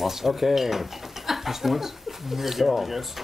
lost. Okay. Just once? I'm gonna give it So. a guess.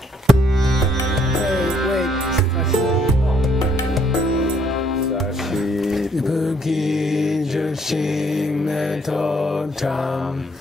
Sashi Meto Tam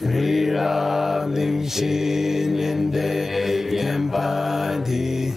Rira Limshin Inde Gempadi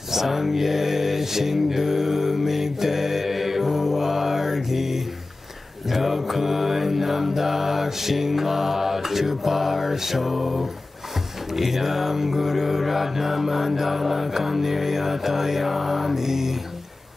Sangye Shindu Mikde Uargi Dokun Namdak Shinga Chuparsho Idam Guru Ratna Mandala Kaniryatayami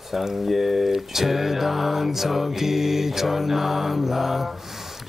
Sangye Chedang Soki Chonamla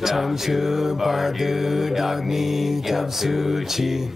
Changchu Bardu Dagni Kapsuchi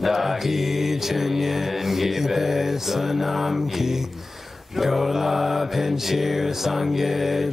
Daki Chenyen Gipe Sanam Ki. Dola Penchir Sangye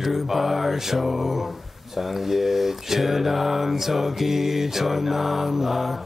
Drubar Sho Sangye Chedang Soki Chonamla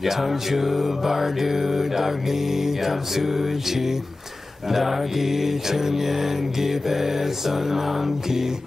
Changchu Bardu Dagni Kapsuchi Dagi Chenyen Gipe Sanam Ki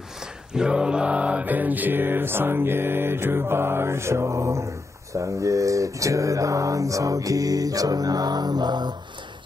Yola Penchir Sangye Drubar Sho Sangye Chedang Soki Chonama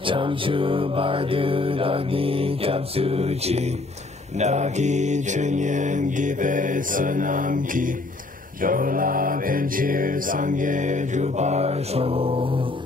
Chamshu Bardu Dagi Kapsuchi Dagi Chenyen Gipe Sanam Ki Yola Penchir Sangye Drubar Sho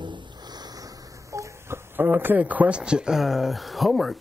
Okay, question, uh, homework.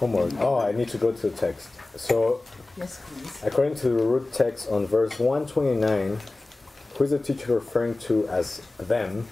homework. Oh, I need to go to the text. So, Yes, please. according to the root text on verse 129, who is the teacher referring to as them?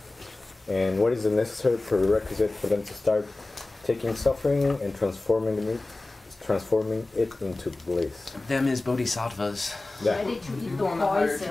And what is the necessary prerequisite for them to start taking suffering and transforming it, transforming it into bliss? Them is bodhisattvas. Yeah. Ready to eat the Go on the higher poison.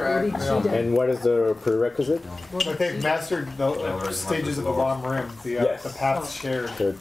track. And what is the prerequisite? But they've mastered the uh, stages of the Lam Rim, the, uh, Yes. the paths shared. The,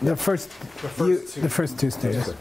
The first, The first you, two. the first two stages.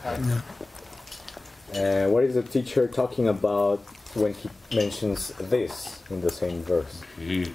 and what is the teacher talking about when he mentions this in the same verse? in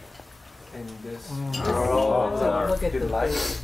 this Look world are at the delight.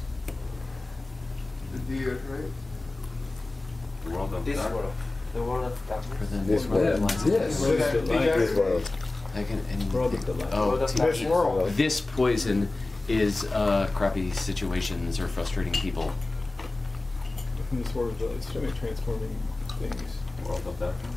The deer, right? The world of this world. The world of darkness. This world. Yes. This world. I can, and, World of delight. oh, World of t- This world. this poison is uh, crappy situations or frustrating people. From this world of delight, certainly transforming things. World of darkness.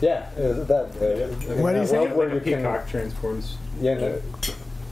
Yeah, uh, that. Uh, What do you a say? world where Like you a can. peacock transforms Yeah, no,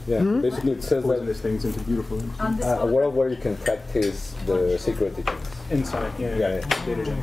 yeah. Hmm? Basically, it says that poisonous things into beautiful things. Uh, a world where you can practice the secret teachings. Inside, yeah, Yeah, yeah. day to day.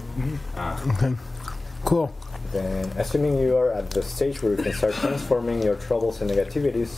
Okay. Cool. Then, assuming you are at the stage where you can start transforming your troubles and negativities,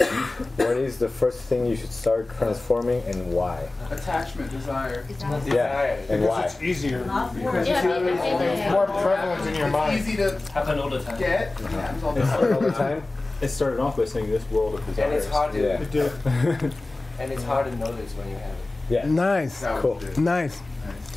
what is the first thing you should start transforming and why? Attachment, desire. Yeah, and why? It's easier. Not Because for- it's Yeah, yeah, yeah, yeah, yeah. more prevalent in your mind. It's Easy to Happen all the time. get. happens all the time. The time? It started off by saying this world of desires. And it's hard to Yeah. It and it's hard to notice when you have it. Yeah. Nice. Cool. Nice.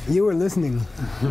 You were listening.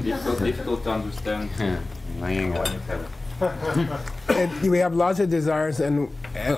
difficult, difficult to understand when you have it. And we have lots of desires, and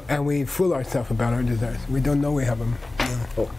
and we fool ourselves about our desires. We don't know we have them. Oh.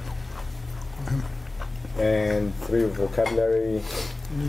And three vocabulary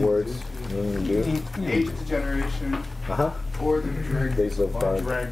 words. Do. Age of degeneration, Uh huh. Or the drag. Days of Drag, God. right?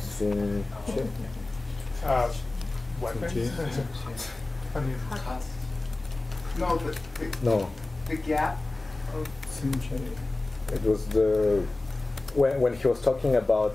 Sin. shit. Uh, weapons? I mean, no, the, the, No, the gap. it was the when when he was talking about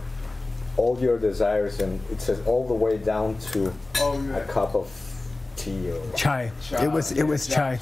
all your desires, and it says all the way down to Oh, a cup of tea or Chai. It was it was chai.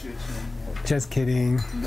Just kidding.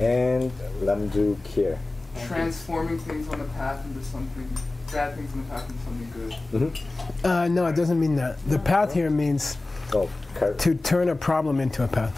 and lamdu kir. Transforming things on the path into something, bad things on the path into something good. Mm-hmm. Uh, no, it doesn't mean that. The path here means Oh, kar- to turn a problem into a path.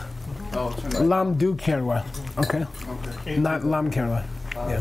Oh, turn Lam du kerwa. Okay. okay. Not lam kerwa. Yeah.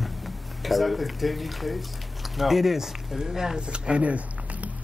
Is that the Davy case? No. It is. It is? Yeah. It's a It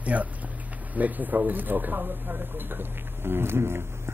Yeah. making problems. Okay. Color particle. Particle, right. Uh,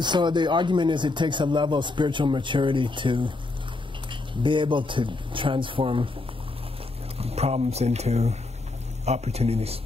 So the argument is it takes a level of spiritual maturity to be able to transform problems into opportunities.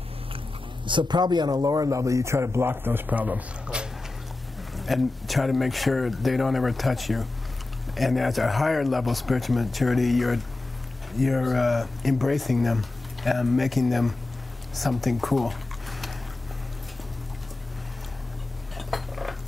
So probably on a lower level, you try to block those problems and try to make sure they don't ever touch you. and at a higher level of spiritual maturity, you're you're uh, embracing them and making them something cool.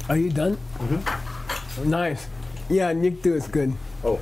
Are you done? Mm-hmm. Nice. Yeah, Nikdu is good. Oh,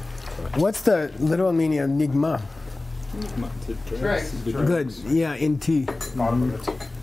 What's the literal meaning of Nigma? Dregs. Good. Yeah, in T.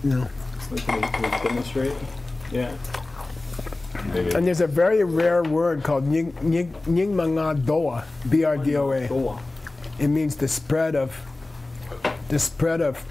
No. Like to to demonstrate. Yeah. And there's a very rare word called Nig- Nig- Doa, B-R-D-O-A. Goa. It means the spread of the spread of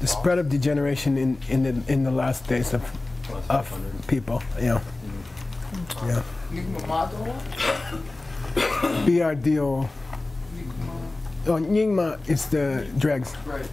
the spread of degeneration in, in the in the last days of Last of people. Yeah. Yeah. Nigmamato? B R D O. Nigma. Oh, Nyingma is the dregs. Right.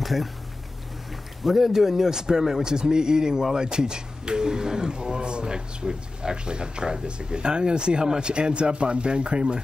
Okay. We're gonna do a new experiment, which is me eating while I teach. Next, we actually have tried this again. I'm gonna see how much ends up on Ben Kramer.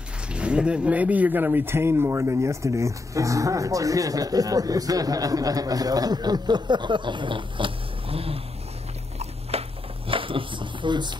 Then Maybe you're gonna retain more than yesterday.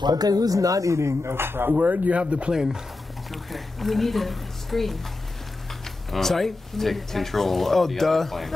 Okay, who's not eating? Word, you have the plane. Okay. We need a screen. Oh, Sorry? Take control Oh, of the duh. other plane.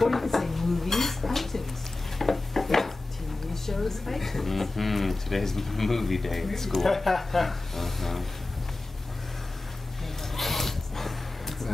Or you could say movies, iTunes. TV shows, iTunes. hmm Today's movie day at school. Uh-huh.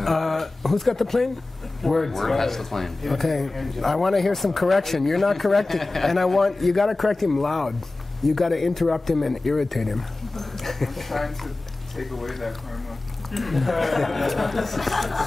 Uh, who's got the plane? Word. Word has the plane. Okay, I want to hear some correction. You're not correcting, and I want you got to correct him loud. You got to interrupt him and irritate him. I'm trying to take away that karma.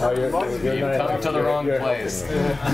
oh you're, you're You've not come to the you're- wrong you're place.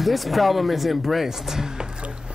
This problem is embraced.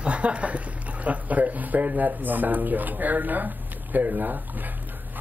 Per- Pernat San Erna. Perna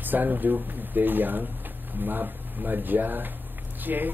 Sanjuk Deyang Ma Maja J.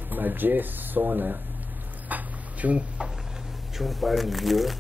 Maje Sona Chung um, um Chung Parin Yur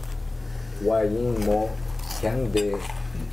Wayin Mo Kyang De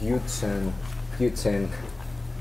Gyutsen Gyutsen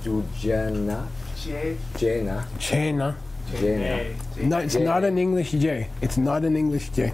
Jujana J. Jena Chena. Jena No, it's not an English J. It's not an English J.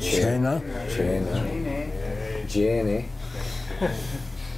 Chena. Jena Jane. Jene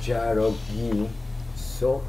Jarogi So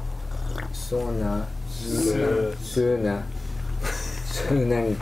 Sona Suna Sunan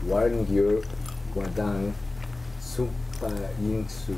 Cheer Warngyur Wadang Sumpa Yinsu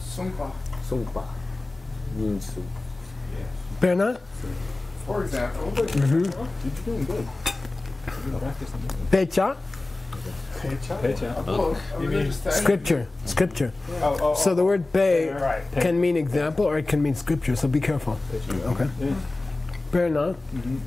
Sumpa. Sumpa Yinsu Perna. For example. You're doing good. You're practicing. Pecha. Pecha. Oh, I'm gonna just tell you. Scripture. Scripture. Oh, oh, So the word be right. can mean example or it can mean scripture. So be careful. Okay. Yeah. Perna. Mhm.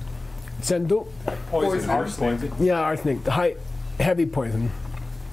Sendu. Poison. Poison. Arsenic. Yeah, arsenic. High, heavy poison.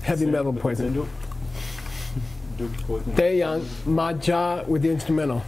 Heavy metal poison. Zindu. Duke poison. Taeyang Maja with the instrumental.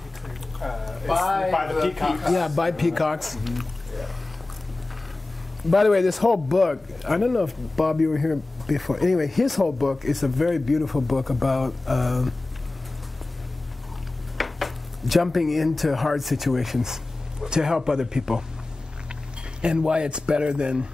Uh, By by the the peacock. peacock. Yeah, by Peacocks. By the way, this whole book, I don't know if Bob, you were here before. Anyway, his whole book is a very beautiful book about um, jumping into hard situations to help other people and why it's better than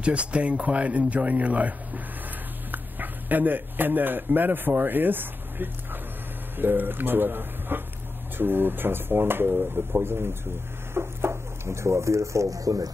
just staying quiet and enjoying your life. And the, and the metaphor is the, to, uh, to transform the, the poison into into a beautiful plumage.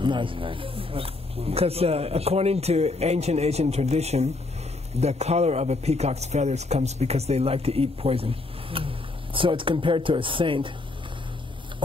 nice. Because uh, according to ancient Asian tradition, the color of a peacock's feathers comes because they like to eat poison. So it's compared to a saint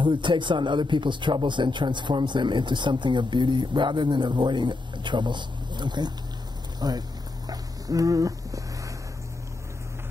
who takes on other people's troubles and transforms them into something of beauty rather than avoiding troubles. Okay? All right. Mm.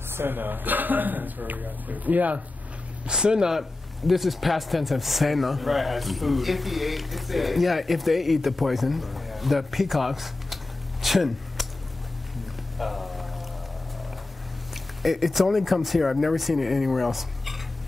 Senna. That's where we got to. Yeah. Suna, this is past tense of sena. Right, as food. If he ate, if they ate. Yeah, if they eat the poison, the peacocks, chun. Uh. It it's only comes here. I've never seen it anywhere else.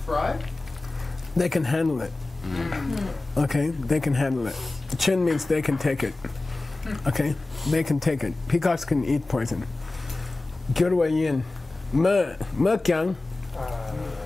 Fry? They can handle it. Okay, they can handle it. Chin means they can take it. Okay, they can take it. Peacocks can eat poison. Gyurwa yin. Me, me kyang.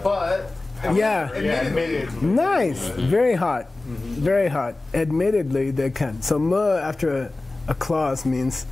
But. Yeah. Admitted. Nice. Very hot. Very hot. Admittedly, they can. So me after a, a clause means,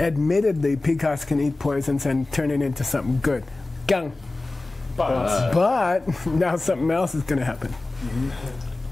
admittedly, peacocks can eat poisons and turn it into something good. Gang. But But now something else is going to happen.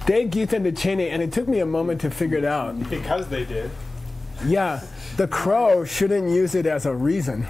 They Gita and the Cheney, and it took me a moment to figure it out. because they did, Yeah, the crow shouldn't use it as a reason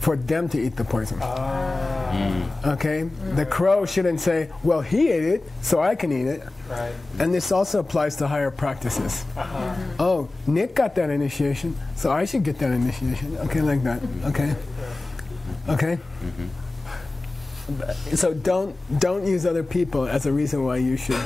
for them to eat the poison. ah, Okay? The crow shouldn't say, well, he ate it, so I can eat it. right. And this also applies to higher practices. Oh, Nick got that initiation, so I should get that initiation. Okay, like that. Okay. Okay. So don't don't use other people as a reason why you should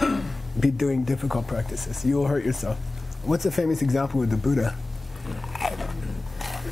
be doing difficult practices. You will hurt yourself. What's a famous example with the Buddha?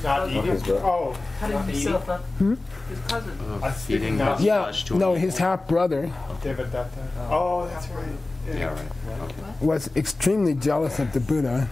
Not eating. his Oh, Cutting himself up. His cousin. Uh, feeding his not- Yeah, no, his half brother Devadatta. Oh, that's right. Yeah, right. Okay. was extremely jealous of the Buddha,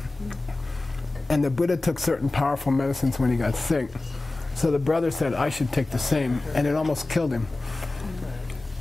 and the Buddha took certain powerful medicines when he got sick. So the brother said, I should take the same, and it almost killed him.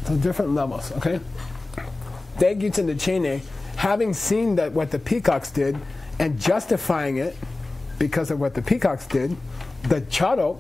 So different levels, okay? Daegyutsu and the Chene, having seen that what the peacocks did and justifying it because of what the peacocks did, the charo,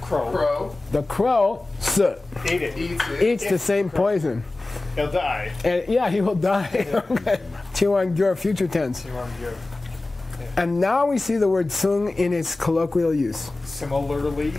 Crow. Crow the crow, s- Ate it. eats it. eats the same poison. He'll die. And yeah, he will die. okay. Chiwang future tense. You want And now we see the word sung in its colloquial use, Similarly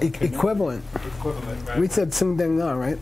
e- equivalent. equivalent, right? We said sung deng na, right?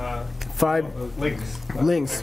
uh, Five links. links.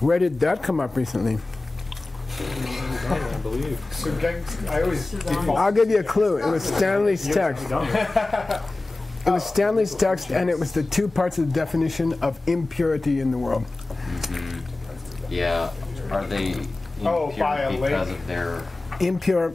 Where did that come up recently? I believe. I always I'll give you a clue. It was Stanley's text. It was Stanley's text, and it was the two parts of the definition of impurity in the world. Yeah. Are they Oh, impure by a because of their Impure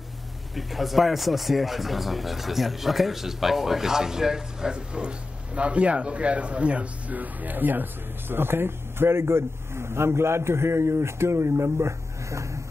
because of by association. because of association. association okay. versus by oh, an object as opposed an object Yeah. to look at as opposed Yeah. to Yeah. Yeah. Okay. Very good. I'm glad to hear you still remember.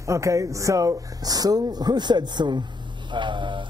Okay. So sung. Who said soon? Uh,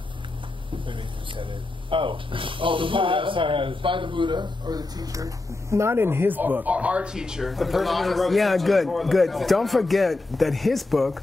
maybe you said it. Oh. oh the Uh, Buddha sorry. by the Buddha or the teacher Not in his or, book. or our teacher The person who wrote Yeah, good, good. Don't forget that his book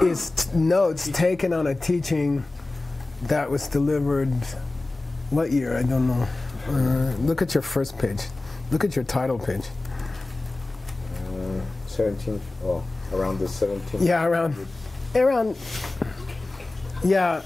is t- notes taken on a teaching that was delivered. What year? I don't know. Uh, look at your first page. Look at your title page. Uh, 17, oh, around the 17th. Yeah, around, around. Yeah,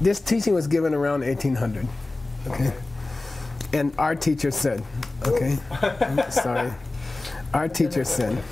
this teaching was given around 1800. Okay, and our teacher said, okay, I'm sorry, our teacher said.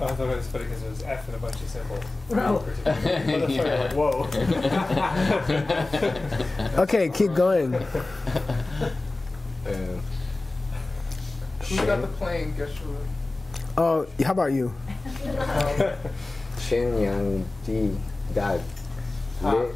I thought it was funny because it was F and a bunch of symbols. Oh. Motherfucker, like, whoa. Okay, keep going. Uh, who got the plane Yeshua Oh, how about you? Shin Yang Di Dad. Le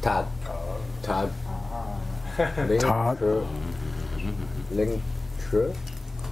Tad. Tad. Ling Tad. Tru. Ling Tru.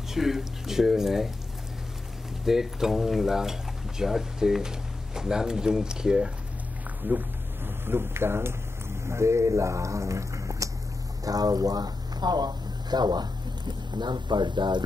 Chu Chư Ne. De Tong La Jate. Nam Dung Kia. Lục Lục Dan. De La Hang. Tawa. Tawa. Nam Pardad.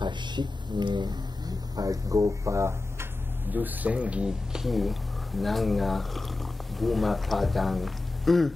Pashik ni Pagopa Dusengi Ki Nanga Buma Padang. Uma.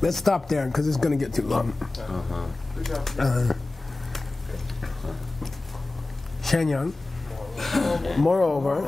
Let's stop there because it's going to get too long. Uh-huh. good job Uh, Shenyang. Moreover,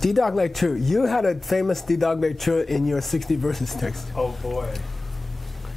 Didog Lei Chu, you had a famous Didog Lei Chu in your 60 verses text. Oh boy.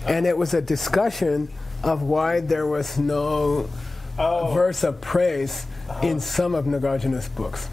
And it was a discussion of why there was no Oh. verse of praise uh-huh. in some of Nagarjuna's books.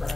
Right.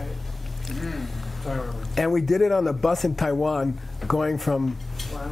Mm-hmm. Remember. And we did it on the bus in Taiwan going from Wow.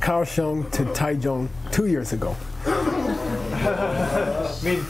Kaohsiung to Taichung two years ago. I mean,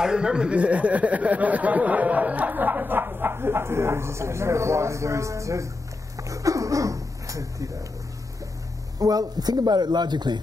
I remember this. Well, think about it logically.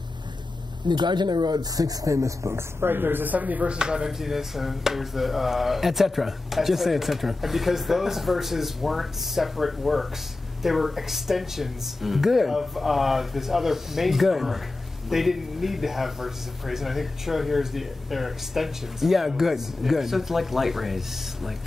Nagarjuna wrote six famous books, Right, there's the 70 verses on emptiness, and there's the. Uh, etc. Just say etc. and because those verses weren't separate works, they were extensions Good. of uh, this other main Good. work. They didn't need to have verses of praise, and I think Cho here is the their extensions. Yeah, those. good, Yeah. good. So it's like light rays, like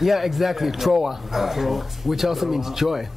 Yeah, exactly. Troa, which also means joy.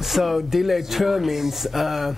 So dile tre means uh,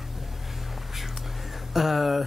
uh,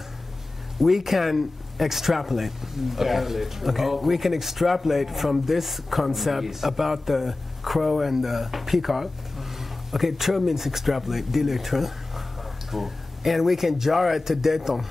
we can extrapolate. Yeah. Okay, we can extrapolate from this concept Yes. about the crow and the peacock. Okay, tre means extrapolate. Dile tre, cool. And we can jar it to deton.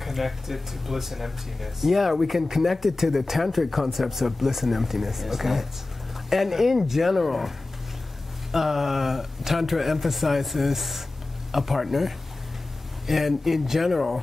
Connected to bliss and emptiness. Yeah, we can connect it to the tantric concepts of bliss and emptiness. Yes, okay. that's- And in general, uh, Tantra emphasizes a partner. And in general,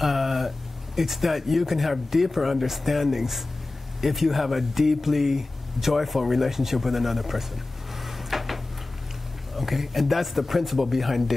uh, it's that you can have deeper understandings if you have a deeply joyful relationship with another person. Okay? And that's the principle behind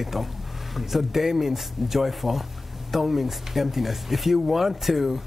So De means joyful, Tong means emptiness. If you want to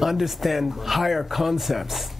understand higher concepts,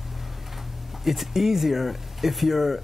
it's easier if you're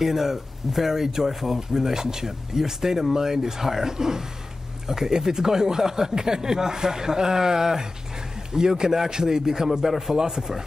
in a very joyful relationship. Your state of mind is higher. Okay, if it's going well, okay, uh, you can actually become a better philosopher.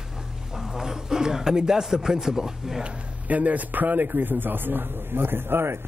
I mean, that's the principle. Yeah. And there's pranic reasons also. Okay, all right.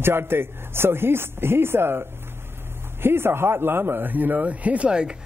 Jarte. So he's he's a he's a hot lama, you know. He's like,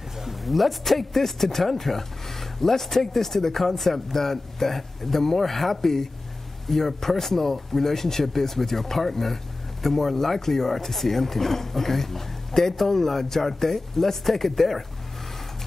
let's take this to tantra. Let's take this to the concept that the, the more happy your personal relationship is with your partner, the more likely you are to see emptiness. Okay? Teton la jarte. Let's take it there.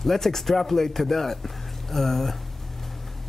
Let's extrapolate to that. Uh,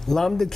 Lam de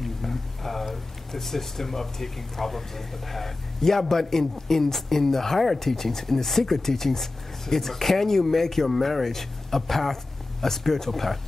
Kierluk. Uh, the system of taking problems as the path. Yeah, but in, in, in the higher teachings, in the secret teachings, it's can you make your marriage a path, a spiritual path?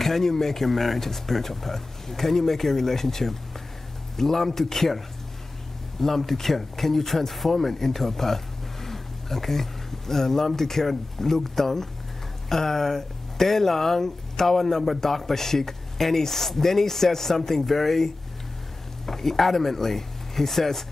Can you make your marriage a spiritual path? Can you make your relationship lam to kir? Lam to kir. Can you transform it into a path? Okay? Uh, lam to kir luk dang. Uh, Te lang tawa number dak bashik. And he, then he says something very adamantly. He says,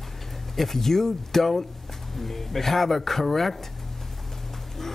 if you don't have a correct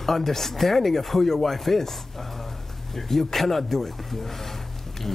understanding of who your wife is, you cannot do it.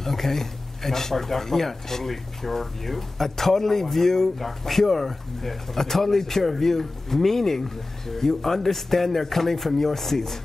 Okay? And Not sh- for yeah, totally pure view. a totally view pure, a totally pure view, meaning you understand they're coming from your seeds.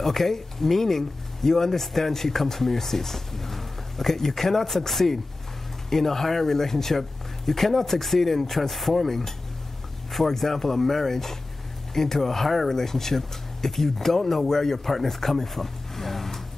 Okay? Meaning you understand she comes from your seeds. Okay? You cannot succeed in a higher relationship. You cannot succeed in transforming, for example, a marriage into a higher relationship if you don't know where your partner is coming from.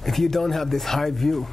If you don't have this high view.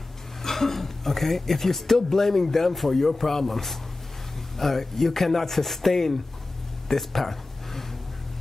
Okay? If you're still blaming them for your problems, uh, you cannot sustain this path.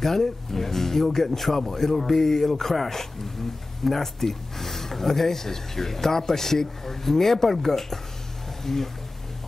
Got it? Yes. You'll get in trouble. It'll be, it'll crash. Nasty. Okay? It says pure. Tapashik, neparga.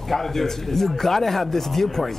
Gotta do it. You gotta have this viewpoint.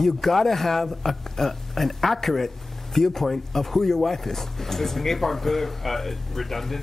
You gotta have a, a, an accurate viewpoint of who your wife is. Is Nepal good, uh, redundant?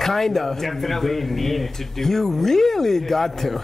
Kind of. Definitely need to do. You really got to.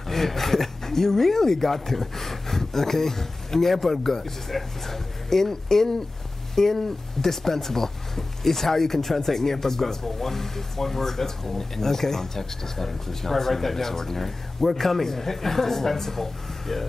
you really got to. Okay? Neparga. It's just emphasizing. it. In, in, indispensable is how you can translate neparga. Indispensable. One, one word. That's cool. In this Okay. context, does that include Probably not write that it down. ordinary? We're coming. Indispensable. Yeah.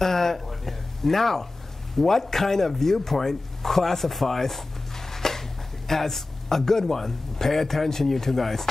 Uh, yeah. Now, what kind of viewpoint classifies as a good one? Pay attention, you two guys.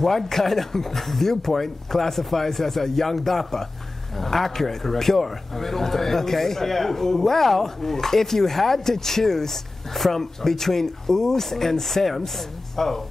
what kind of viewpoint classifies as a young dapa? Uh, accurate, Correct. pure. Okay? Well, if you had to choose from between ooze and sams, Oh.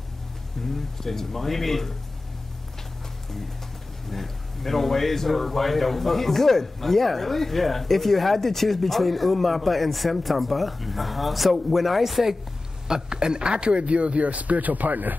States of. You mean middle ways or mind over? Uh, good, yeah. Really? Yeah. If you had to choose between oh. umapa and semtampa, uh-huh. so when I say a, an accurate view of your spiritual partner,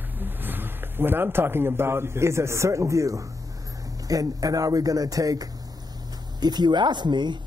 what I'm talking about is a certain view. And, and are we going to take, if you ask me,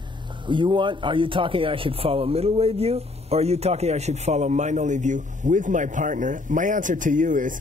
you want, are you talking I should follow middle way view? Or are you talking I should follow mind only view with my partner? My answer to you is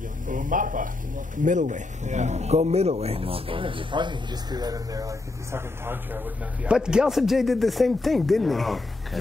middle way. Yeah. Go middle way. It's surprising he just threw that in there. Like if he's talking tantra, wouldn't be? But Gyaltsen J did the same thing, didn't he?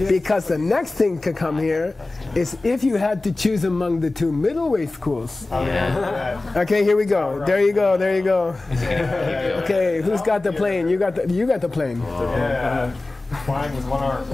Because the next thing to come here is if you had to choose among the two middle way schools. Yeah. Okay, here we go. There you go. There you go. Okay, who's got the plane? You got the. You got the plane. Yeah. Flying with one arm.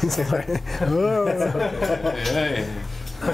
He's like, oh. Hey. De,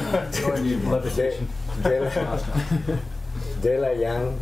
de, la, de la Yang,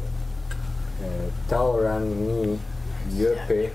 uh, Tao Ran Ni, Yepe,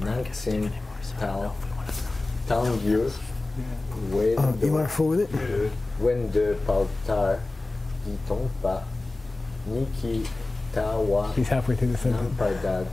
Nangxin, Tao, Tang Yu, Wen Oh, ah, you want de, to fool with it? Wen de Pao Tar, Yi Tong Pa, Niki Ta Wa, He's halfway through the sentence. Nampardad,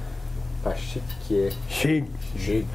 Pashikye, Sheik. Shik,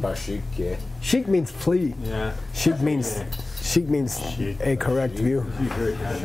Pashikye, Sheik means flee. Yeah. Sheik means. Sheik means a correct view. You heard that.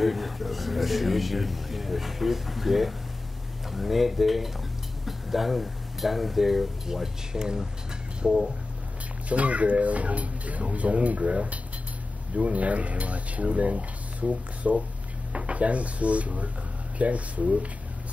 Ne de, Dang, Dang de Wachen, Po, Zungrel, Zungrel, Dunyan, Chulen, Suk Sok, Kyang Sur, Kyang Sur,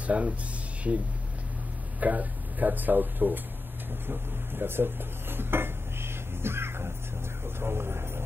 Sam Shig, Kat, Katsal To. Katsal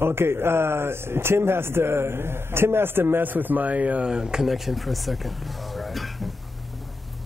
Okay, uh, Tim has to. Tim has to mess with my uh, connection for a second. All right.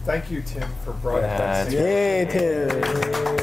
Thank you, Tim, for That's broadcasting. Hey, Tim.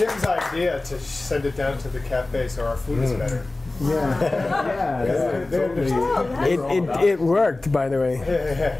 It was Tim's idea to send it down to the cafe so our food is hmm. better. Yeah. Yeah. They- they. It, it, it worked, by the way. Yeah,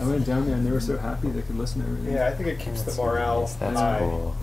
I went down there and they were so happy they could listen to everything. yeah, I think it keeps the morale That's high. cool.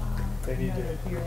They need to.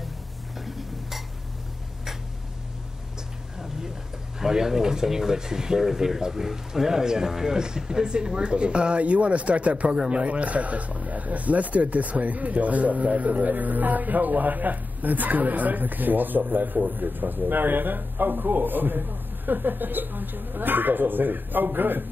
Mariana was telling me that she's very, very happy. Yeah, yeah. Nice. Does it work? Uh, you want to start that program, right? I want to start this one, yeah. This. Let's do it this way. She wants to apply for the, Oh, wow. Let's go to she wants to apply for the translation. Mariana? Oh, cool. Okay. Because of this. Oh, good.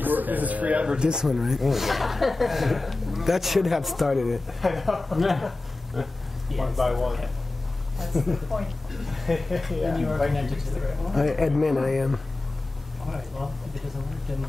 We're- This is free advertising. This one, right? That should have started it. One by one. That's the point. yeah, When you are thank connected to the ground. I admit I am. Alright, well, if it doesn't work, then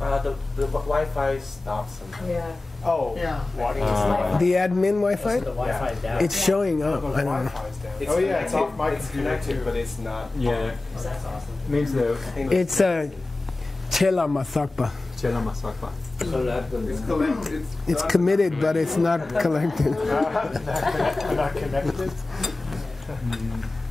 Uh, the, the Wi-Fi stops sometimes. Yeah. Oh, Yeah. walking Uh, The admin Wi-Fi? the Wi-Fi is down. It's showing up. the I don't know. Wi-Fi's down. It's oh, yeah, it's connected- off my It's connected, but it's not. Yeah. That's awesome. Means the It's uh, Chela Masakpa. Chela Masakpa. It's collect, it's. It's committed, but it's not collected. Not connected.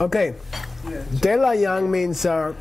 Okay. De La Yang means uh,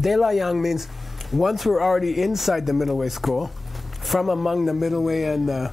De La Yang means once we're already inside the middle way school, from among the middle way and uh,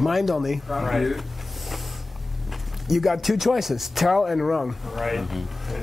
mind only, Right. you got two choices: Tao and Rang. Right.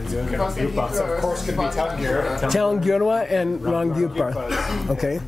It's gonna be, of course, going to be Tangier. Tao Gyurwa and Rang Gyupa. Okay.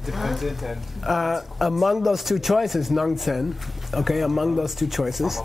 Uh, among those two choices, Nang Sen. Okay, among those two choices,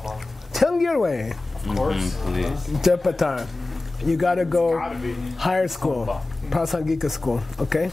Tang Gyurwe, of course. Mm-hmm, please. Depata. You gotta go Gotta higher school, Prasangika school, okay?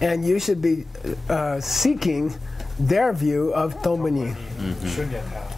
And you should be uh, seeking their view of Tombani, Should get that.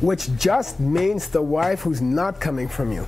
which just means the wife who's not coming from you.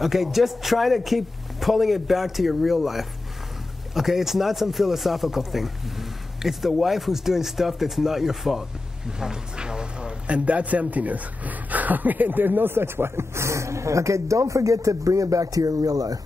Okay, just try to keep pulling it back to your real life. Okay, it's not some philosophical thing. Mm-hmm. It's the wife who's doing stuff that's not your fault. Happens all the time. And that's emptiness. okay, there's no such one. okay, don't forget to bring it back to your real life.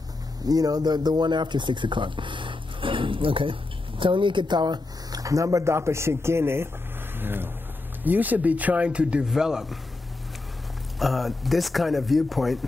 You know, the, the one after six o'clock. Okay. Tony Kitawa, number dapa shikene. You should be trying to develop uh, this kind of viewpoint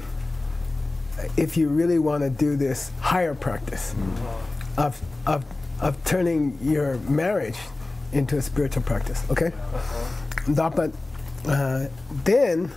if you really want to do this higher practice of, of, of turning your marriage into a spiritual practice. Okay? Dapat, uh, then,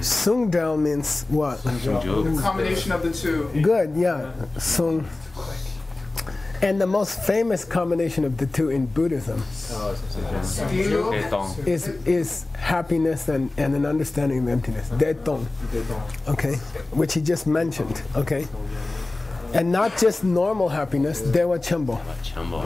Sungdal means what? Combination of the two. Good, yeah. Sung. And the most famous combination of the two in Buddhism is, is happiness and, and an understanding of emptiness. Detong. Okay? Which he just mentioned. Okay? And not just normal happiness, Dewa Chambo. Chumbo.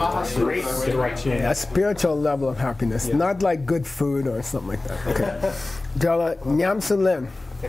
A spiritual level of happiness, not like good food or something like that. Okay. Jala Nyamsun Len.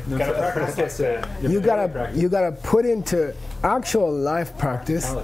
Gotta practice that. Uh, you gotta you gotta put into actual life practice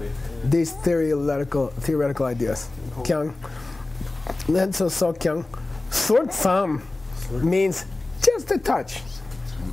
these theoretical theoretical ideas. Kyang Len so so kyang. Sort sam means just a touch.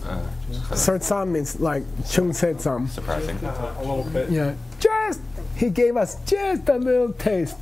Uh, Uh, Sertsam means like chung setsam. surprising. Uh, a little bit. Yeah, just he gave us just a little taste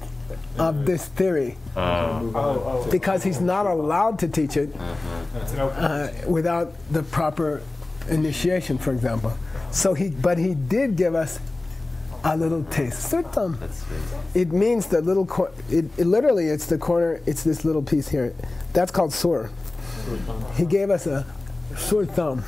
of this theory oh. because he's not allowed to teach it It's an open. uh, without the proper initiation, for example. So he, but he did give us a little taste. Sertsam. It means the little cor- it, it literally it's the corner. It's this little piece here. That's called sur. He gave us a sur thumb.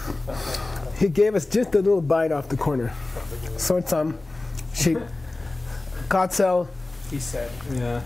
He gave us just a little bite off the corner. Sur thumb. She. Kotzel. He said. Yeah.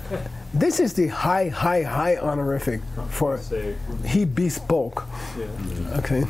This is the high, high, high honorific for he bespoke. Yeah. Okay.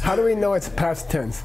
How do we know it's past tense?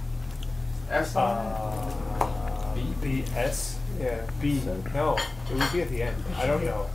S Uh, B B S. Yeah. B. No, it would be at the end. I don't know.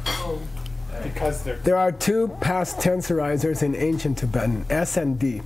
Because they're. There are two past tensorizers in ancient Tibetan, S and D.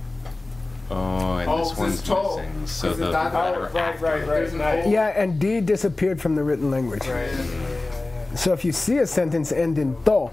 Oh, and Oh, this 'cause one's it's tall. missing. So 'Cause the it's not- letter Oh, right, after right, right. Right. Yeah, and D disappeared from the written language. Right. Yeah, yeah, So if you see a sentence end in do,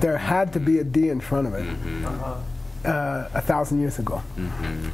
there had to be a D in front of it yeah. Uh-huh. uh, a thousand years ago. Mm-hmm.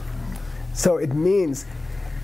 So it means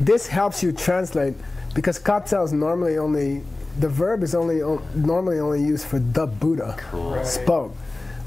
this helps you translate because katsa is normally only the verb is only o- normally only used for the Buddha Cool. Spoke,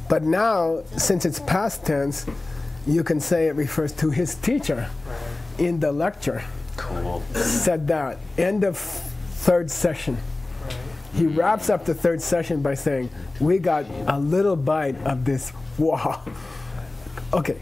but now since it's past tense, you can say it refers to his teacher Right. in the lecture Cool. said that end of third session. Right. He wraps up the third session by saying, "We got a little bite of this. Wow. Okay,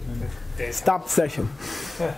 stop session.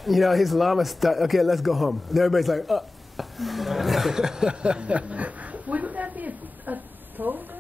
You know, his lama. St- okay, let's go home. And everybody's like, uh, Wouldn't that be a, a toe then?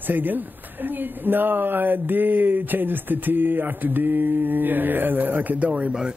say again. I mean, No, uh, D changes to T after D. Yeah. And then, okay, don't worry about it.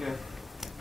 Yeah.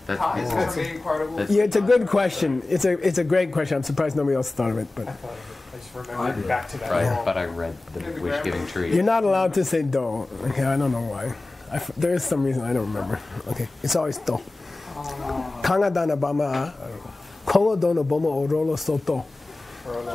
That Ka is is the main particle. That's- Yeah, it's a good question. It's a it's a great question. I'm surprised nobody else thought of it. But I thought of it. I just remembered back to that. right, but I read the Maybe wish giving tree. you're not allowed to say do. Okay, I don't know why. I f there is some reason I don't remember. Okay, it's always do. Kangadana bama. Kongo dono boma orolo soto.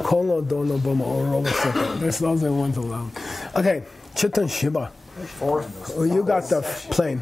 Kongo dono boma orolo soto. There's those are the ones allowed. Okay, chiton shiba. Fourth. Oh, you got the plane.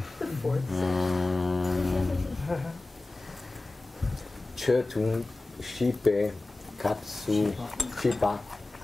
Chötun Shipe Katsu Shipa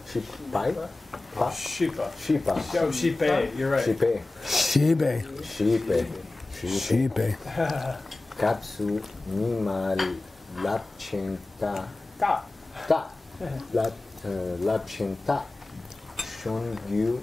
Shipai Pa Shipa. Shipa Oh, Shipe. You're right. Shipe Shibe. Shipe Shipe Katsu Nimal Lapchenta Da. Ta Lap uh, Lapchenta Shongyu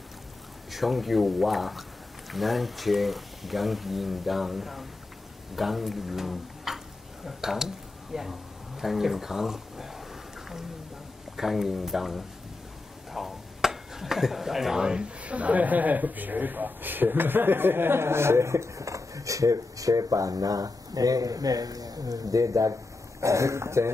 Shongyu wa Nanche Gangyin Dang Gangyin Kang yeah. Kangyin Kang Kangyin Dang Tall. anyway.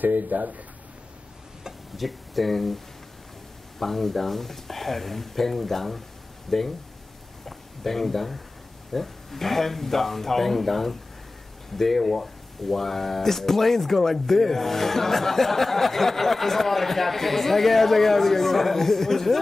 Shipa. Shepa na ne Man, dedag jikten dedag jik tedag jikten Pen. pendang deng bengdang eh? Pen. Dong. Tall. bengdang de wa wa This plane's going like this. There's a lot of is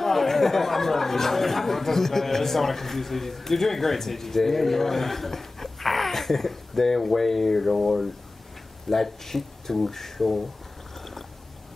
fine. It doesn't matter. I just don't want to confuse Seiji. You're doing great, Seiji. de de way roll la chitu show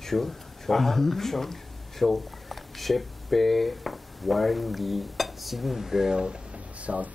show show Uh-huh. Sure. Mm-hmm. show shepe warndi single south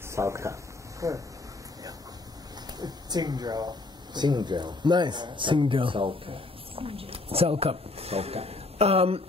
south Singdrel. single Nice. Singdel. south Cell cup. south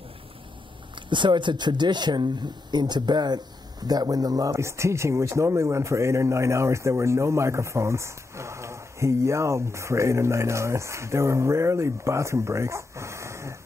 So it's a tradition in Tibet that when the Lama is teaching, which normally went for eight or nine hours, there were no microphones. Uh-huh. He yelled for eight or nine hours. There were rarely bathroom breaks.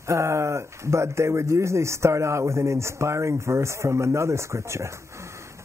Uh, but they would usually start out with an inspiring verse from another scripture.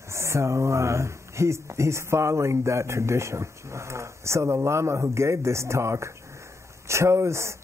So uh, he's, he's following that tradition. So the Lama who gave this talk chose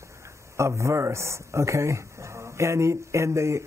a verse, okay? And he and they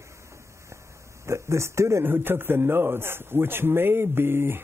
the, the student who took the notes, which may be,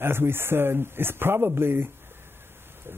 as we said, is probably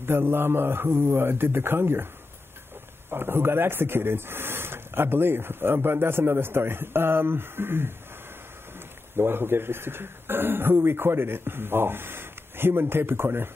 the Lama who uh, did the Kangyur, who got executed, I believe. Uh, but that's another story. Um, The one who gave this teaching? who recorded it. Oh. Human tape recorder.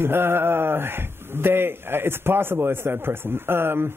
Uh, they, uh, it's possible it's that person. Um,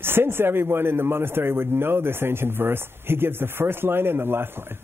since everyone in the monastery would know this ancient verse, he gives the first line and the last line.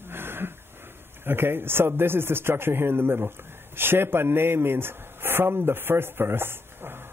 Okay, so this is the structure here in the middle. Shepa ne means from the first verse,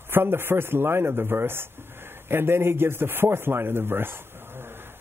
from the first line of the verse, and then he gives the fourth line of the verse.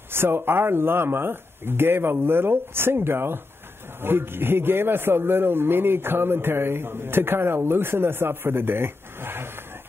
So our Lama gave a little Singdao. He, he gave us a little mini commentary to kind of loosen us up for the day.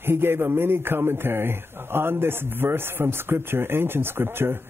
He gave a mini commentary on this verse from Scripture, ancient Scripture,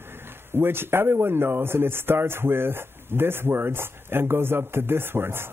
which everyone knows, and it starts with this words and goes up to this words.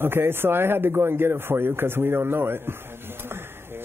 Okay, so I had to go and get it for you because we don't know it.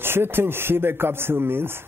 Chitin Shibe Kapsu means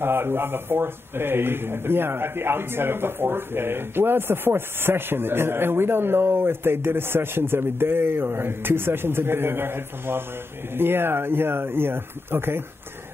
Uh, on the fourth day, at the, Yeah. at the outset of the fourth day. Well, it's the fourth session, and, and we don't know if they did it sessions every day or two sessions a And then their day. head from Lamrim. Yeah, yeah, yeah. Okay.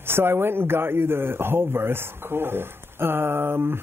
So I went and got you the whole verse. Cool. Um, Nemo?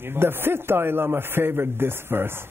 The fifth Dalai Lama favored this verse.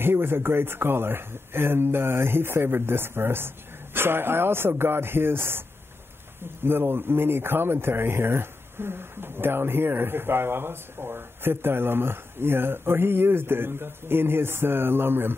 He was a great scholar, and uh, he favored this verse. So I, I also got his little mini commentary here, down here. Fifth Dalai Lamas? Or Fifth Dalai Lama, yeah. Or he used it in his uh, Lamrim,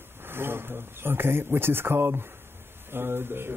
okay, which is called, Uh, the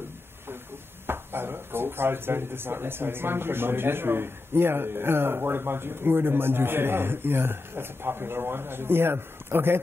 I'm surprised Ben is not reciting it quickly. Manjushri. yeah, Uh, uh, Word of Manju. Word of Manjushri, yeah. That's a popular one. I didn't, Yeah, okay.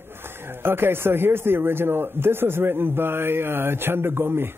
Okay, so here's the original. This was written by uh, Chandragomi,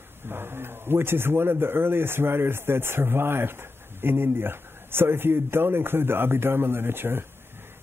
which is one of the earliest writers that survived in India. So if you don't include the Abhidharma literature,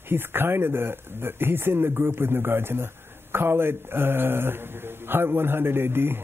he's kind of the, the he's in the group with Nagarjuna. Call it uh, 100 AD,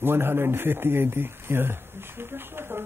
150 AD, yeah.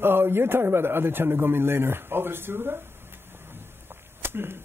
Oh, you're talking about the other Chandragomi later. Oh, there's two of them?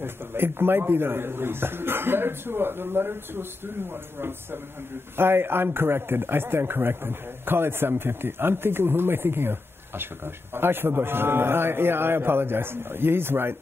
It's the late. It might be the. The letter to a, the letter to a student one around 700. I, I'm corrected. I stand corrected. Call it 750. I'm thinking, who am I thinking of? Ashwagosha. Ashwagosha. I, yeah, I apologize. He's right.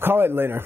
Call it later.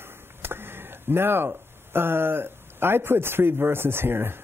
Now, uh, I put three verses here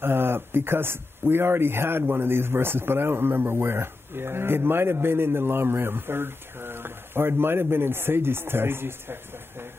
uh, because we already had one of these verses, but I don't remember where. Yeah. It might have been in the Lam Rim, Third term. or it might have been in Sage's text. Sage's text, I think.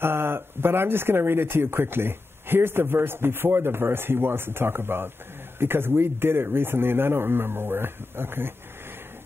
Uh, but I'm just going to read it to you quickly. Here's the verse before the verse he wants to talk about, because we did it recently and I don't remember where. Okay.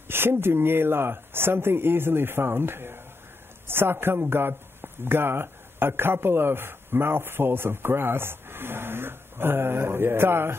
Shintu nye la, something easily found. Sakam ga, ga, a couple of mouthfuls of grass. Uh, yeah. ta,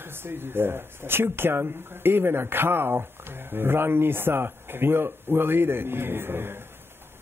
Yeah. chukyan, even a cow, rang nisa, will, will eat it.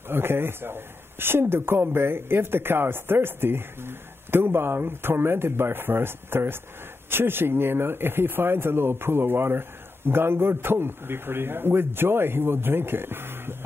Okay. So, Shindu Kombe, if the cow is thirsty, Dungbang, tormented by first, thirst, Chushignena, if he finds a little pool of water, Gangur Tung, be pretty happy. with joy he will drink it.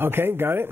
Okay, got it?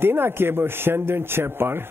Dina Kebo Shendun Chepar.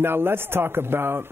Now let's talk about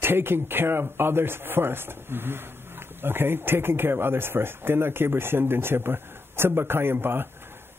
taking care of others 1st mm-hmm. Okay, taking care of others first. Dina Kebo Shendun Chepar. Tsubakayamba.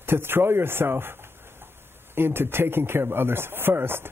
To throw yourself into taking care of others first.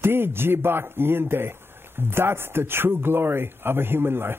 Di jibak yinde. That's the true glory of a human life.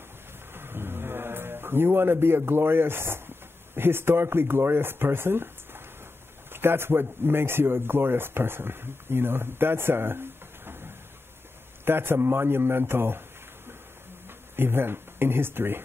Mm. You want to be a glorious, historically glorious person? That's what makes you a glorious person. You know, that's a that's a monumental event in history.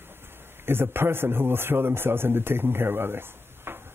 Is a person who will throw themselves into taking care of others.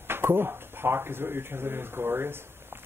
Cool. Pak is what you're translating as glorious?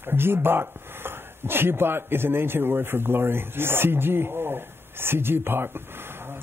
Jibak. Jibak is an ancient word for glory. CG. Oh, CG Pak.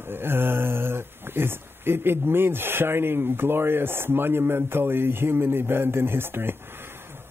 Uh, is, it, it means shining, glorious, monumentally human event in history.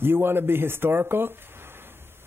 You want to be historical?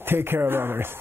Take care of others.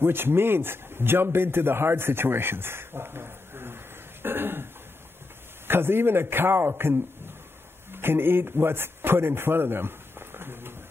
Which means jump into the hard situations. Because even a cow can, can eat what's put in front of them.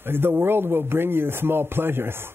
The world will bring you small pleasures.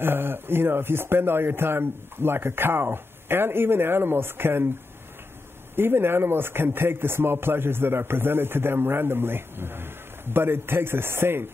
Uh, you know, if you spend all your time like a cow, and even animals can, even animals can take the small pleasures that are presented to them randomly. But it takes a saint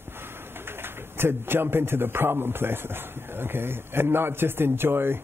to jump into the problem places, okay, and not just enjoy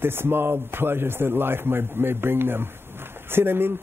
the small pleasures that life may, may bring them. See what I mean?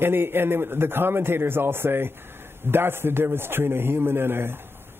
And, he, and the- the commentators all say that's the difference between a human and, a,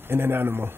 and an animal.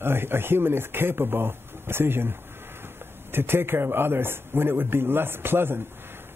A, a human is capable, decision, to take care of others when it would be less pleasant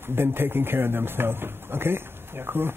than taking care of themselves. Okay? Yeah. Cool.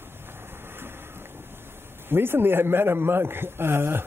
Recently, I met a monk. Uh,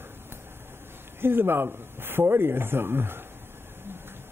he's about 40 or something.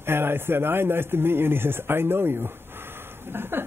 And I said, Hi, nice to meet you. And he says, I know you.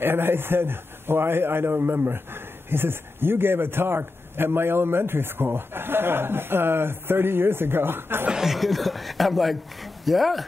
and I said, Well, I, I don't remember. He says, You gave a talk at my elementary school uh, 30 years ago. I'm like, Yeah?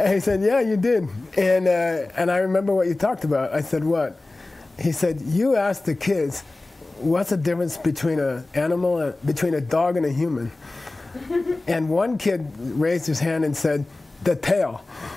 And he said, Yeah, you did. And, uh, and I remember what you talked about. I said, What? He said, You asked the kids, What's the difference between an animal, and, between a dog and a human? And one kid raised his hand and said, The tail.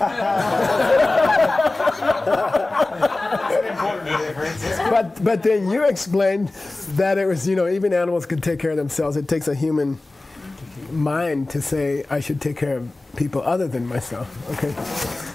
but but then you explained that it was you know even animals can take care of themselves. It takes a human mind to say I should take care of people other than myself. Okay,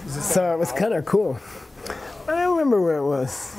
so it was kind of cool. I don't remember where it was.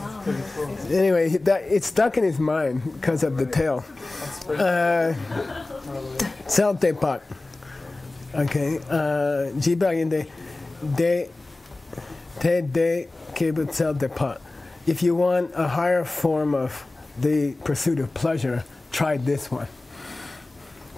Anyway, that it stuck in his mind because of the tail. Uh, Seltepat. Okay. Uh, Jibayinde de te de kibut seltepat. If you want a higher form of the pursuit of pleasure, try this one.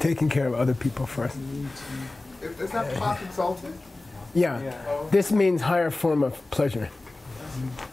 Taking care of other people first. Is, that pot exalted? Yeah. This means higher form of pleasure.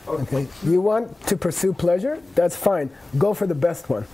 Okay. You want to pursue pleasure? That's fine. Go for the best one.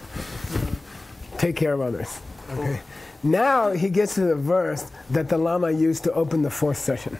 Take care of others. Okay. Now he gets to the verse that the Lama used to open the fourth session.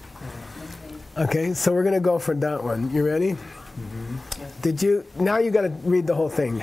Okay, so we're going to go for that one. You ready? Did you? Now you got to read the whole thing.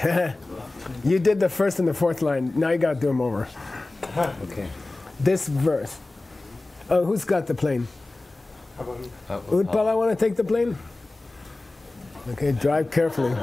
you did the first and the fourth line. Now you got to do them over. Okay. This verse. Oh, who's got the plane? How about you? Uh, Utpala, want to take the plane? Okay, drive carefully.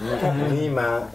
Nima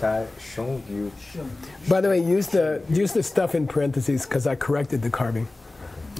Latchen Ta Shongyu By the way, use the use the stuff in parentheses because I corrected the carving.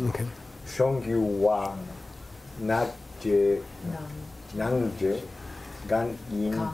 Okay. Shongyu Wa Natje Nangje Gan Yin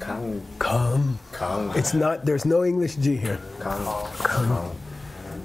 Kang Come. Kang It's not. There's no English G here. Kang Kang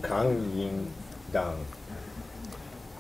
Kang Yin Dang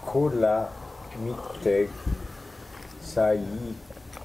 Kula Mitte Sai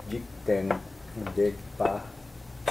Jikten De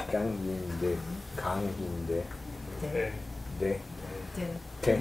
Pa Kang Yin De Kang Yin De Hey, De Te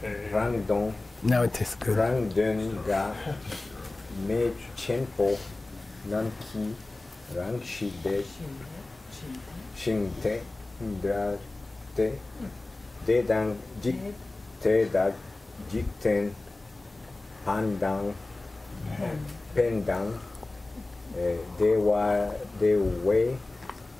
hey. Rang Dong Now it tastes good. Rang Den Ga Me Chenpo Nan Ki Rang Shi De Shing Te Dra Te De Dang Jik Te Da Jik Ten Han Dang Pen Dang eh, De Wa De Wei Ro La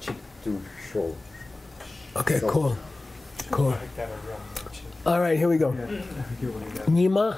Chik Tu Shou Okay, cool. Cool. I think that would run. All right, here we go. Nima.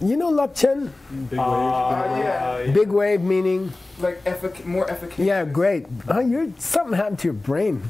You know Lapchen? Big Uh, wave. yeah. Big wave meaning. Like effic- more efficacious. Yeah, great. Oh, you're something happened to your brain.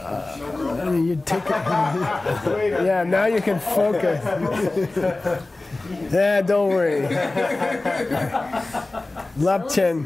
Uh, you take it. yeah, now you can focus. yeah, don't worry. Lapchen.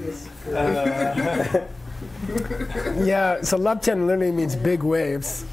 yeah, so Lapchen literally means big waves.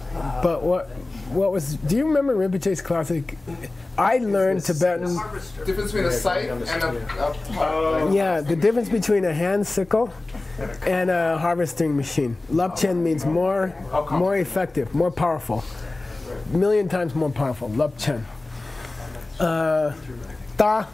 But what what was do you remember Rinpoche's classic? I learned Tibetan Difference between a sight and a, a yeah, the difference between a hand sickle and a harvesting machine. Lapchen means more, more effective, more powerful, million times more powerful. Lapchen. Uh, ta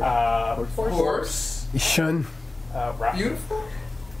Uh, horse. Shun uh, Beautiful.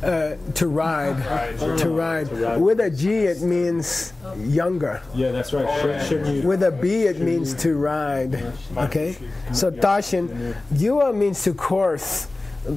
uh, to ride, Right. to ride. With a G, it means younger. Yeah, that's right. Should, shouldn't? With a B, it means to ride. Okay, so Tashin, Yua means to course.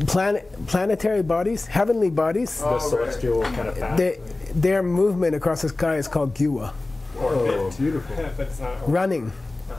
Planet, planetary bodies, heavenly bodies. the celestial kind of path. They, their movement across the sky is called Gyua. Oh, beautiful. but it's not. Running,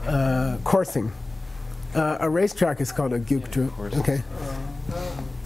uh, coursing. Uh, a racetrack is called a Gyukdru. Okay.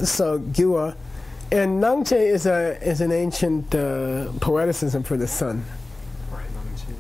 So Gyua, And Nangche is a is an ancient uh, poeticism for the sun. Right,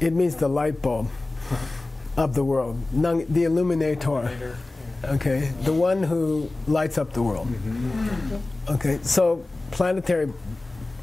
It means the light bulb uh-huh. of the world, Nang, the illuminator. Later. Okay, the one who lights up the world. Mm-hmm. Okay, so planetary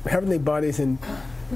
heavenly bodies in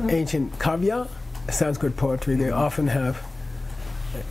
ancient kavya, Sanskrit poetry, they mm-hmm. often have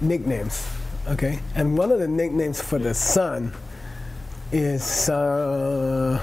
nicknames. Okay, and one of the nicknames for the sun is uh,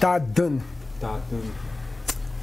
Dadun. Datun.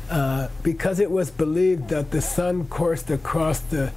Uh, because it was believed that the sun coursed across the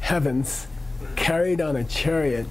heavens, carried on a chariot,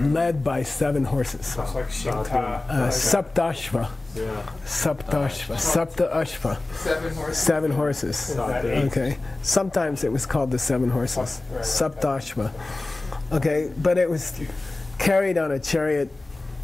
led by seven horses. So it's like Uh, Saptashva, Yeah. Saptashva, Sapta Seven horses. seven horses. Is that eight? Okay, sometimes it was called the seven horses, Right, right. Saptashva. Okay, but it was carried on a chariot,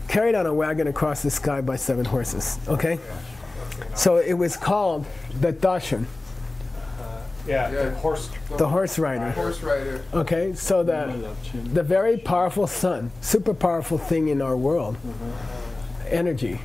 carried on a wagon across the sky by seven horses. Okay, so it was called the Dashan, Uh, yeah, Yeah. the horse. the horse rider. Horse rider. Okay, so that the very powerful sun, super powerful thing in our world, energy,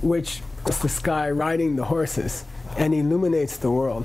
which is the sky riding the horses and illuminates the world,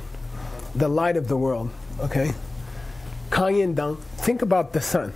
the light of the world. Okay, Kangyin Dang. Think about the sun.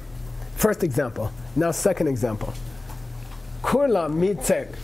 First example. Now, second example. Kurla mitzek.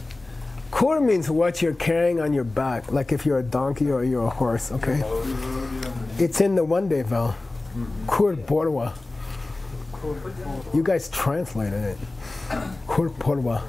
Kur means what you're carrying on your back, like if you're a donkey or you're a horse. Okay, it's in the one day vow. Kur borwa. You guys translated it. Kur porwa.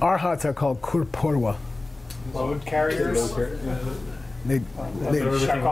Arhats are called kur porwa. Load carriers. They, they, Check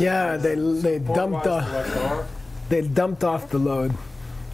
yeah, they they dumped off, they dumped off the load,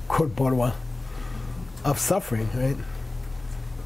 kur porwa, of suffering, right?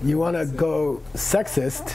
You want to go sexist?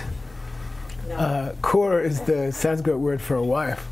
Uh, kur is the Sanskrit word for a wife.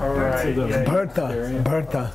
All right. Yeah, yeah. Bertha, Bertha,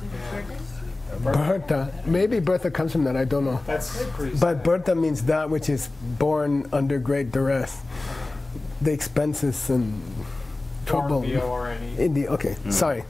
Bertha. Maybe Bertha comes from that. I don't know. That's pretty. But Bertha means that which is born under great duress. The expenses and trouble. B-O-R-N-E. In the, okay, sorry.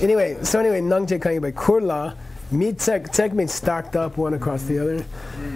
Anyway, so anyway, Nangje Kangi by Kurla, mi tsek, tsek means stacked up one across the other.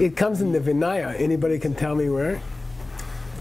It comes in the Vinaya. Anybody can tell me where?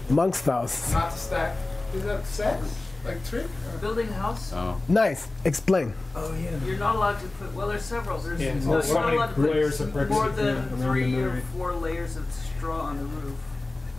Monk's vows. Not to stack. Is that sex? Like trick? Or? Building a house, Oh, Nice. Explain. Oh yeah. You're not allowed to put, well, there's several. There's, Yeah, you're so- so not many allowed to put layers of bricks more than three or four layers of straw on the roof.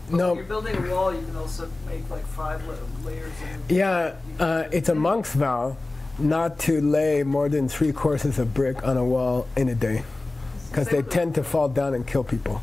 But No. When you're building a wall, you can also make like five layers. And Yeah, uh, it's a monk's vow not to lay more than three courses of brick on a wall in a day because they tend to fall down and kill people.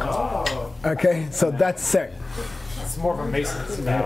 Oh. Okay, so that's sick. It's more of a mason's now.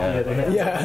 Yeah.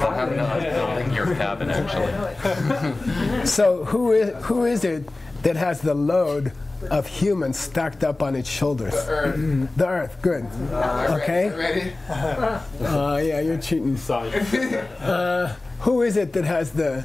don't have enough building your cabin actually. so who is who is it that has the load of humans stacked up on its shoulders? The earth. The Earth. Good. Uh, Okay. Ready? Uh, yeah, you're cheating. Uh, who is it that has the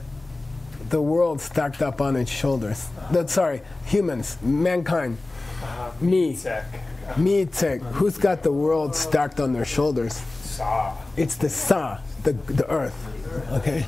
the world stacked up on its shoulders? The, sorry, humans, mankind. Uh, Me. Sec. Me, Tek. Who's got the world stacked on their shoulders? Saw. It's the Sa, the, the Earth. Okay?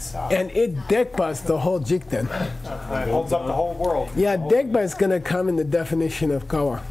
I mean, saw. And it dekbas the whole jikten. Uh, it holds up the whole world. Yeah, dekba is going to come in the definition of kawa.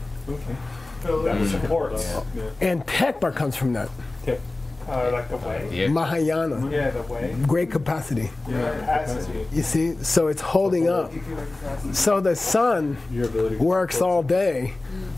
That supports. And tekba comes from that. Uh, like the way. Yeah. Mahayana. Yeah, the way. Great capacity. Yeah, Capacity. You see? So it's holding up. So the sun Your ability to works all day,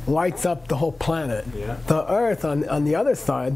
lights up the whole planet. Yeah. The earth on, on the other side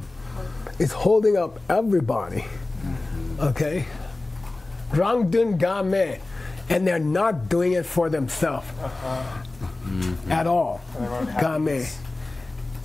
is holding up everybody. Okay? Rangdun game. And they're not doing it for themselves at all. Game.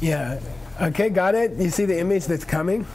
Yeah. Okay, got it? You see the image that's coming?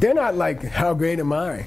They're not like, how great am I?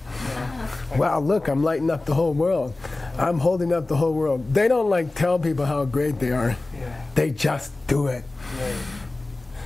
Wow, look, I'm lighting up the whole world. I'm holding up the whole world. They don't like tell people how great they are. Yeah. They just do it.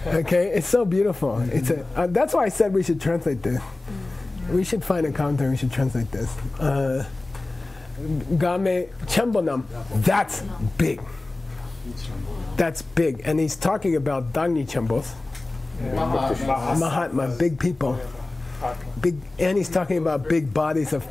Okay, it's so beautiful. It's a, uh, that's why I said we should translate this. We should find a commentary. We should translate this. Uh, Game Chembonam. That's big. That's big. And he's talking about Dagni Chembos, Mahatma. Big people. Big, and he's talking about big bodies of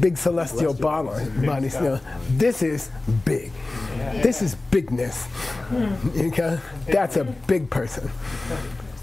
big celestial body- bodies. You know, this is big. This is bigness. Okay, that's a big person.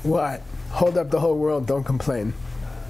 What? hold up the whole world, don't complain.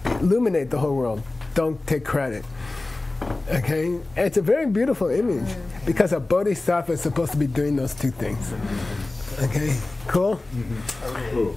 Illuminate the whole world, don't take credit. Okay? It's a very beautiful image because a bodhisattva is supposed to be doing those two things. Okay? Cool?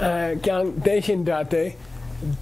Uh, Kyang Deshin Date,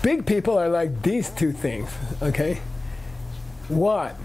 big people are like these two things. Okay? What?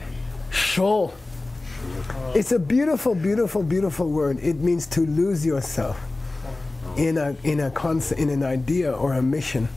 Shol. It's a beautiful, beautiful, beautiful word. It means to lose yourself in a in a concept, in an idea or a mission,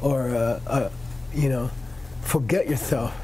or a, a you know, forget yourself.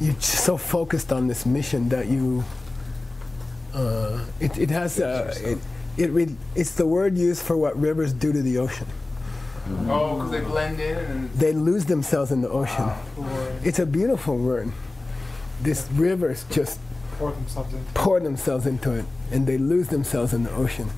You're so focused on this mission that you. Uh, it it has a, it it re- it's the word used for what rivers do to the ocean. Oh, because they blend in and They lose themselves in the ocean. It's a beautiful word. These rivers just Pour themselves pour themselves into it and they lose themselves in the ocean.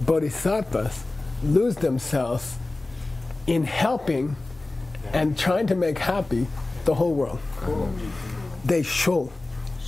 Bodhisattvas lose themselves in helping and trying to make happy the whole world. They show,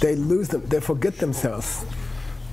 they lose them, they forget themselves.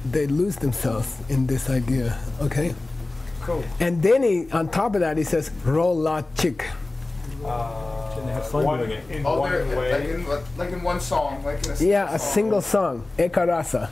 They lose themselves in this idea, okay? Cool. And then he, on top of that, he says, rola chik. Uh, And have fun one, doing it. In oh, one they're like in like in one song, like in a Yeah, a song. single song, ekarasa.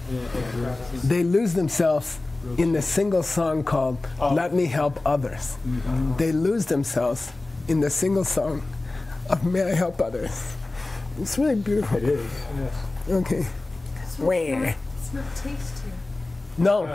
They lose themselves in the single song called Let Me Help Others. They lose themselves in the single song of May I Help Others. It's really beautiful. It is. Okay. Wah. It's not tasty. No,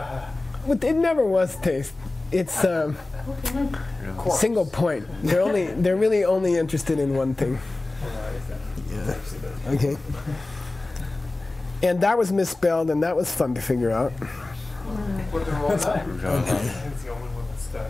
but it never was taste. It's um, single point. They're only they're really only interested in one thing. Yeah. Okay. And that was misspelled, and that was fun to figure out. But they're all It's the only one that's stuck.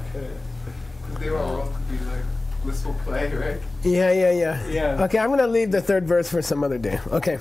they were all could be like blissful play, right? Yeah, yeah, yeah. Yeah. Okay, I'm gonna leave the third verse for some other day. Okay.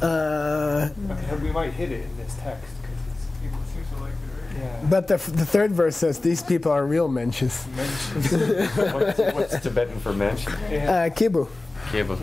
Uh, Okay, we might hit it in this text because it's people seem to like it, right? Yeah. but the, the third verse says these people are real mensches. what's, what's Tibetan for mensch? Uh, kibu. Cable.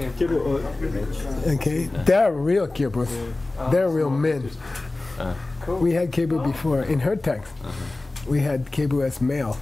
Okay, they're real kibus. They're real men. Uh, Cool. We had kibu before in her text. We had kibu as male.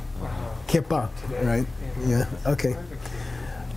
Kipa, right? Yeah. Okay.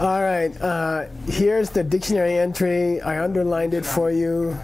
All right. Uh, here's the dictionary entry. I underlined it for you.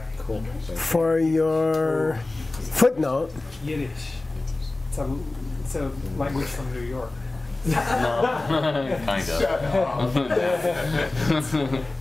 For your footnote. Yiddish. It's a, it's a language from New York. kind of.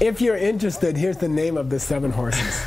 If you're interested, here's the name of the seven horses.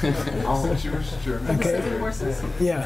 Jewish German. Okay. Yeah.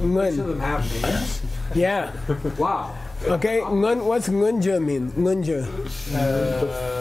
Ngun. them have names. Yeah. Wow. Okay. Ngun. What's ngunja mean? Ngunja.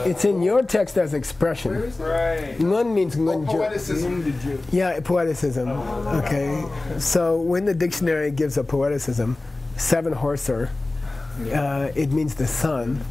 It's in your text as expression. Right. Ngun means Oh, poeticism. Yeah, poeticism. Okay. So when the dictionary gives a poeticism, seven horser, uh, it means the sun.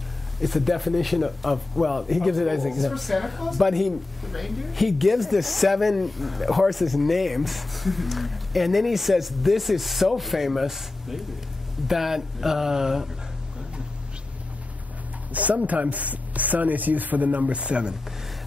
It's a definition of, of well, he gives it as an Is for example. Santa Claus? But he he gives the seven horses names, and then he says this is so famous that uh, sometimes sun is used for the number seven.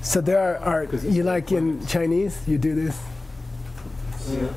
So there are, are you like in Chinese, you do this Yeah.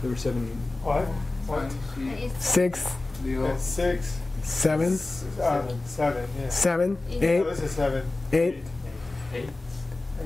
There were seven. What? One, two, six, Leo. Six. Seven, Uh, seven. Yeah. seven, Oh, eight, this is seven. eight.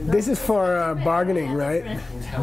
This is for uh, bargaining, right?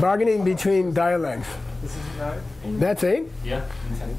Bargaining between dialects. This is nine. That's eight. Yeah.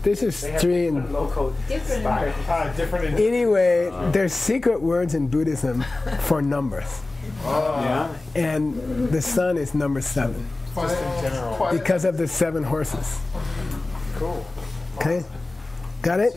This is three and Local Different. Ah, different. In, Anyway, there's secret words in Buddhism for numbers, Yeah. and the sun is number seven just in general. Because of the seven horses. Cool. Okay, got it?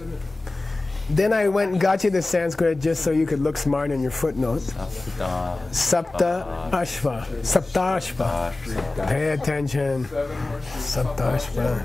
Then I went and got you the Sanskrit just so you could look smart in your footnote. Sapta. Sapta Ashva. Sapta Ashva. Pay attention. Seven. Sapta Ashva.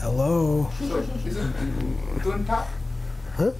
Hello. So, is it Dun Huh?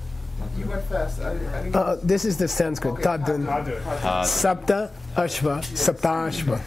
You went fast. I, I Uh, this is the Sanskrit. Okay, Tadun. I'll do it. Uh, Sapta Ashva. Sapta Ashva.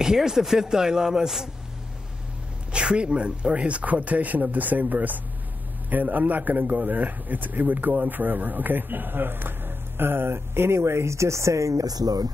Here's the fifth Dalai Lama's treatment or his quotation of the same verse. And I'm not going to go there. It's, it would go on forever, okay? Uh, anyway, he's just saying this load.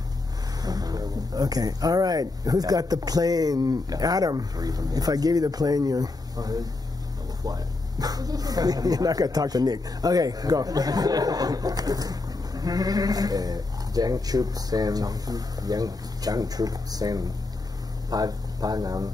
Okay, all right. Who's got the plane? Adam, if I give you the plane, you. You're not going to talk to Nick. Okay, go. Uh, Jang Chup Sen, Jang Chup Sen, Panam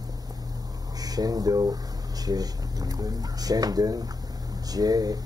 Shendo che, Shenden je,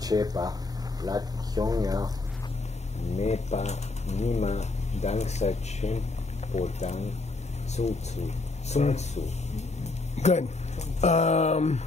Chepa La Kyongya Mepa Nima Dangsa Chenpo Dang Sun Good. Um,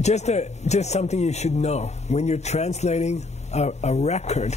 just a, just something you should know. When you're translating a, a record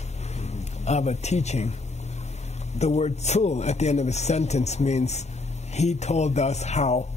of a teaching the word "tul" at the end of a sentence means he told us how.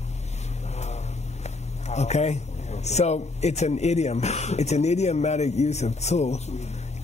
Okay, so it's an idiom. It's an idiomatic use of "tul"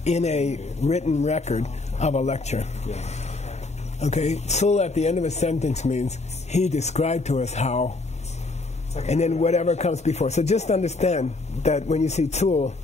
in a written record of a lecture. Okay, sul at the end of a sentence means he described to us how, and then whatever comes before. So just understand that when you see tul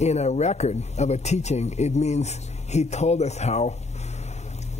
in a record of a teaching, it means he told us how,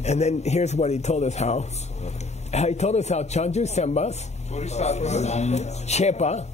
and then here's what he told us how. He told us how Chanju Sembas, Bodhisattva. Shepa,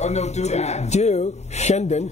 Oh no, do that. do Shenden,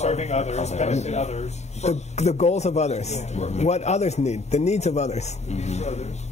Serving others, benefit others. the, the goals of others, what others need, the needs of others.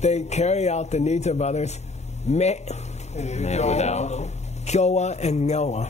They carry out the needs of others. Me, without. Kyowa, and Ngawa.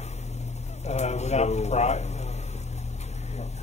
Uh, without pride.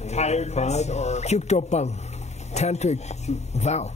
Tiredness or Kyuktopang, tantric vow.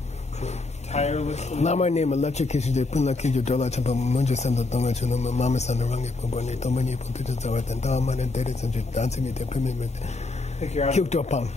tirelessly. Lama name electric kishi de punla kijo dola chapa munja sanda tonga chuno ma mama sanda rangi kubo ni tomo ni pu pijan sa watan tawa ma ne dere sanju dancing ite pimi me I think you're out of Kyuktopang.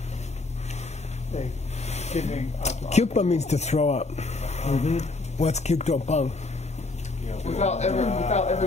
like, giving up. Kyukpa means to throw up. What's Kyuktopang? Without ever, without ever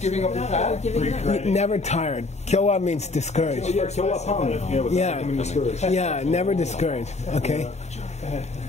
giving up the path. Never tired. Kyowa means discouraged. Yeah, kill up. Yeah, Yeah. becoming discouraged. Yeah, never discouraged. Okay.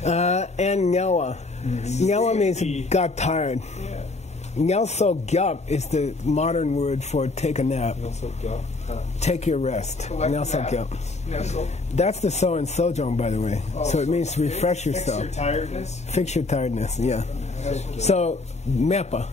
Uh, and Nyawa. Nyawa means got tired. Nyalso gyap is the modern word for take a nap. Take your rest. Nyalso gyap. Yeah, That's the so and sojong, by the way. So it means refresh yourself. Fix your tiredness. Fix your tiredness. Yeah. So mepa.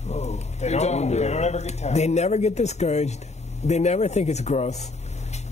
They don't, they don't ever get tired. They never get discouraged. They never think it's gross.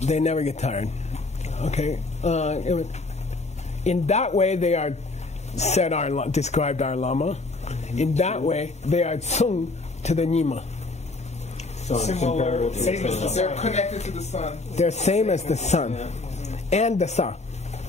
They never get tired. Okay. Uh, in that way, they are said our described our lama. In that way, they are tsung to the nima. So, Similar, same as the they're connected to the sun They're same as the sun and the sa,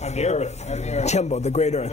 on the earth. and Chembo, the great earth.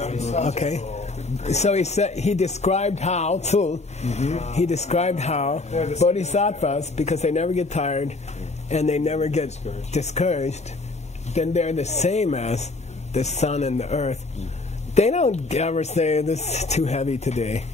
Okay. So he said he described how too. He described how bodhisattvas, because they never get tired and they never get discouraged, then they're the same as the sun and the earth. They don't ever say this is too heavy today,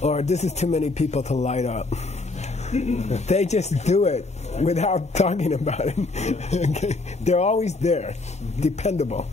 or this is too many people to light up. they just do it without talking about it. okay? They're always there, dependable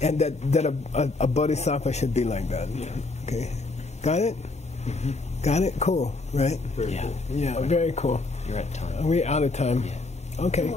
and that that a, a, a bodhisattva should be like that. Okay, got it? Got it? Cool, right? Very Yeah. Yeah, very cool. You're at time. Are we out of time? Yeah. Okay.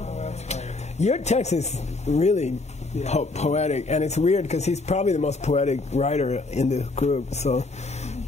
Your text is really po- poetic, and it's weird because he's probably the most poetic writer in the group. So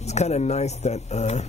it's kind of nice that uh,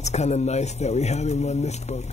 it's kind of nice that we have him on this book.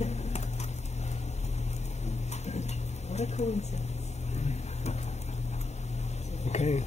What a coincidence. Okay.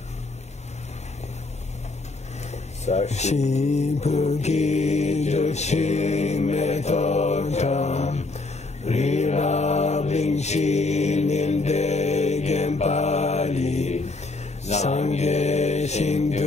사시 시부기 조심의 덕담 리라빙시님대겐 빨리 상계신두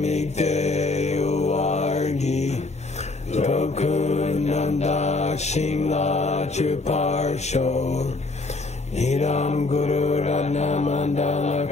믹대유알기 덕근난다 싱라주파쇼 Idam Guru Ratnamandala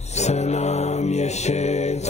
Sanam Yeshe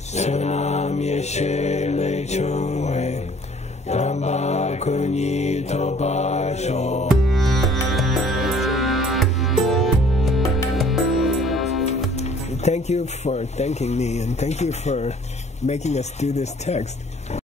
Sanam Yeshe Lechungwe Kunyi Thank you for thanking me and thank you for making us do this text.